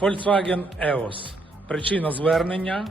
Volkswagen EOS. Причина звернення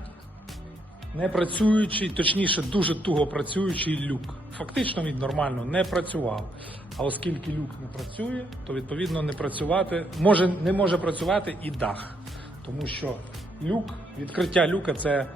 не працюючий, точніше, дуже туго працюючий люк. Фактично він нормально не працював. А оскільки люк не працює, то відповідно не працювати може, не може працювати і дах. Тому що люк, відкриття люка це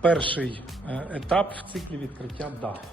перший е, етап в циклі відкриття даху.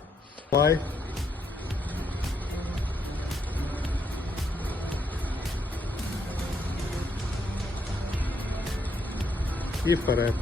І вперед.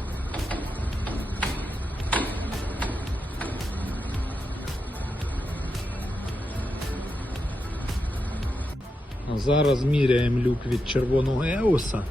Зараз міряємо люк від червоного еоса.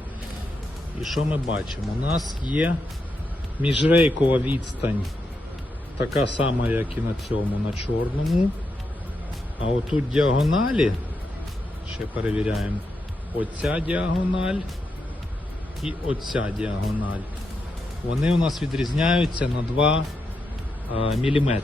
І що ми бачимо? У нас є міжрейкова відстань, така сама, як і на цьому, на чорному. А отут діагоналі, ще перевіряємо, оця діагональ і оця діагональ. Вони у нас відрізняються на 2 мм.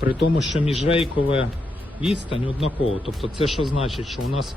При тому, що міжрейкове відстань однакова. Тобто це що значить, що у нас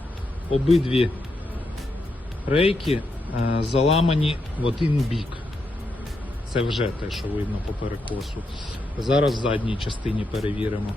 обидві рейки е, заламані в один бік. Це вже те, що видно по перекосу. Зараз в задній частині перевіримо.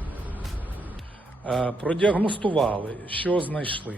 Е, Продіагностували, що знайшли.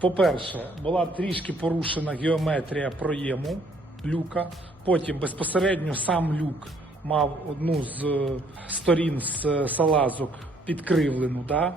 По-перше, була трішки порушена геометрія проєму люка. Потім безпосередньо сам люк мав одну з е, сторін з е, салазок підкривлену. Да?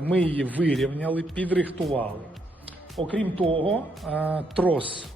Ми її вирівняли, підрихтували. Окрім того, трос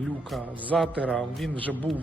люка затирав, він вже був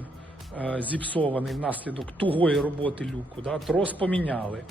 зіпсований внаслідок тугої роботи люку. Да? Трос поміняли.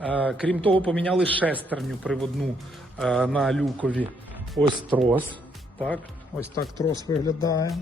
Е, Крім того, поміняли шестерню приводну е, на люкові. Ось трос. Так? Ось так трос виглядає,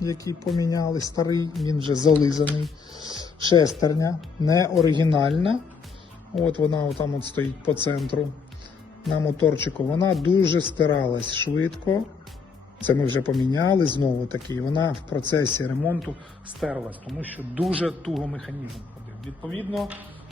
який поміняли старий, він вже зализаний. Шестерня не оригінальна. От вона там от стоїть по центру на моторчику. Вона дуже стиралась швидко. Це ми вже поміняли знову таки. Вона в процесі ремонту стерлась, тому що дуже туго механізм ходив. Відповідно,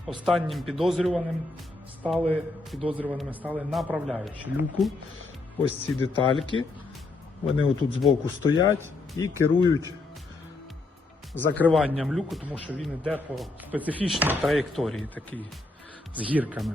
останнім підозрюваним стали підозрюваними стали направляючі люку. Ось ці детальки. Вони отут збоку стоять і керують закриванням люку, тому що він йде по специфічній траєкторії такій з гірками.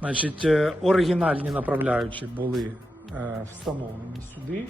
Значить, е, оригінальні направляючі були е, встановлені сюди.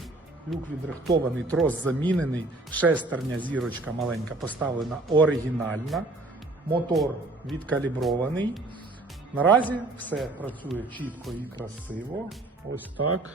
Люк відрихтований, трос замінений, шестерня зірочка маленька поставлена оригінальна, мотор відкалібрований. Наразі все працює чітко і красиво. Ось так.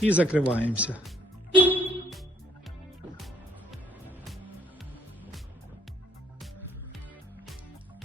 І закриваємося.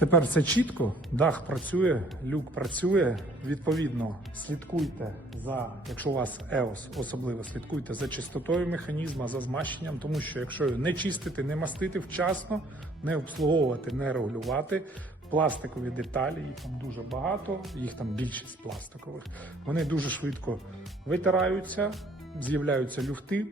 Тепер все чітко, дах працює, люк працює. Відповідно, слідкуйте за, якщо у вас EOS особливо, слідкуйте за чистотою механізму, за змащенням, тому що якщо не чистити, не мастити вчасно, не обслуговувати, не регулювати, пластикові деталі, їх там дуже багато, їх там більшість пластикових. Вони дуже швидко витираються, з'являються люфти,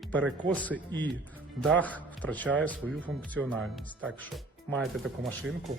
перекоси і дах втрачає свою функціональність. Так що маєте таку машинку.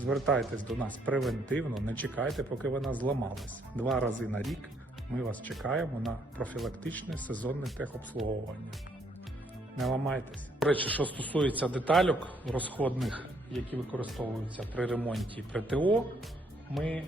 Звертайтесь до нас превентивно, не чекайте, поки вона зламалась. Два рази на рік ми вас чекаємо на профілактичне сезонне техобслуговування. Не ламайтесь. До речі, що стосується детальок розходних, які використовуються при ремонті при ТО, ми е,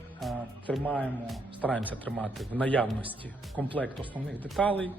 тримаємо, стараємося тримати в наявності комплект основних деталей,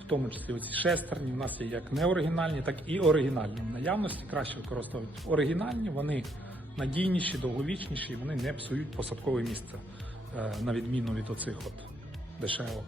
в тому числі оці шестерні. У нас є як неоригінальні, так і оригінальні в наявності. Краще використовувати оригінальні, вони надійніші, довговічніші, і вони не псують посадкове місце, е, на відміну від оцих от дешевок.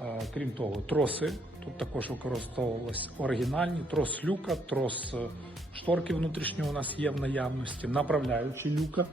Е, Крім того, троси тут також використовувалися оригінальні, трос люка, трос е, шторки внутрішнього у нас є в наявності, направляючі люка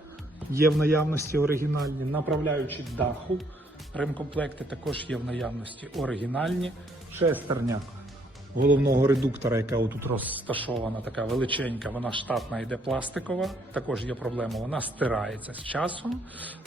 є в наявності оригінальні, направляючі даху. Ремкомплекти також є в наявності оригінальні. Шестерня головного редуктора, яка тут розташована, така величенька, вона штатна йде пластикова. Також є проблема, вона стирається з часом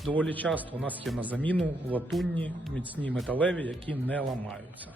доволі часто. У нас є на заміну латунні, міцні металеві, які не ламаються.